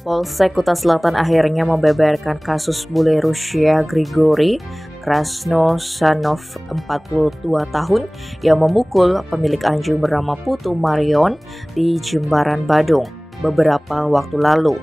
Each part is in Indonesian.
Polsek Kuta Selatan akhirnya membeberkan kasus bule Rusia Grigori Krasnosanov 42 tahun yang memukul pemilik anjing bernama Putu Marion di Jembaran Badung beberapa waktu lalu.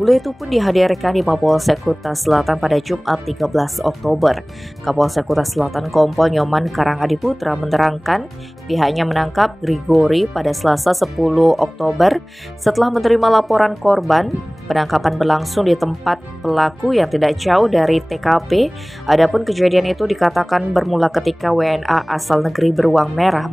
Bule itu pun dihadirkan di Mapolsek Kuta Selatan pada Jumat 13 Oktober. Kapolsek Kuta Selatan Kompol Nyoman Karangadiputra menerangkan pihaknya menangkap Grigori pada Selasa 10 Oktober setelah menerima laporan korban Penangkapan berlangsung di tempat pelaku yang tidak jauh dari TKP. Adapun kejadian itu dikatakan bermula ketika WNA asal negeri beruang merah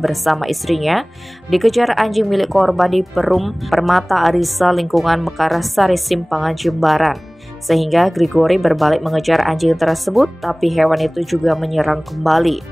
bersama istrinya dikejar anjing milik korban di Perum Permata Arisa lingkungan Mekarsari Simpangan Jembaran sehingga Grigori berbalik mengejar anjing tersebut tapi hewan itu juga menyerang kembali.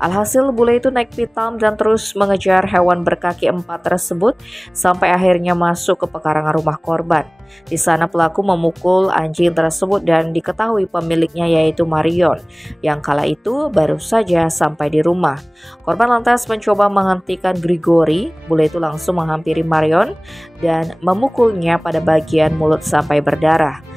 Alhasil bule itu naik pitam dan terus mengejar hewan berkaki empat tersebut sampai akhirnya masuk ke pekarangan rumah korban. Di sana pelaku memukul anjing tersebut dan diketahui pemiliknya yaitu Marion yang kala itu baru saja sampai di rumah. Korban lantas mencoba menghentikan Grigori, bule itu langsung menghampiri Marion dan memukulnya pada bagian mulut sampai berdarah.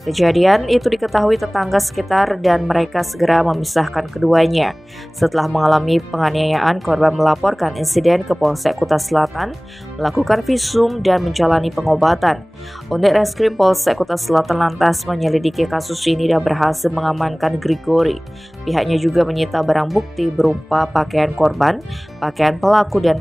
Kejadian itu diketahui tetangga sekitar dan mereka segera memisahkan keduanya. Setelah mengalami penganiayaan, korban melaporkan insiden ke Polsek Kuta Selatan, melakukan visum dan menjalani pengobatan. Unit Reskrim Polsek Kuta Selatan lantas menyelidiki kasus ini dan berhasil mengamankan Grigori. Pihaknya juga menyita barang bukti berupa pakaian korban, pakaian pelaku dan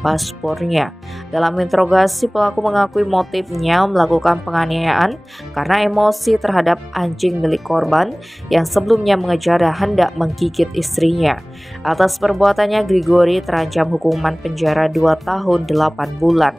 paspornya. Dalam interogasi, pelaku mengakui motifnya melakukan penganiayaan karena emosi terhadap anjing milik korban yang sebelumnya mengejar dan hendak menggigit istrinya. Atas perbuatannya, Grigori terancam hukuman penjara 2 tahun 8 bulan.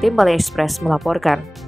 Tim Bali Express melaporkan.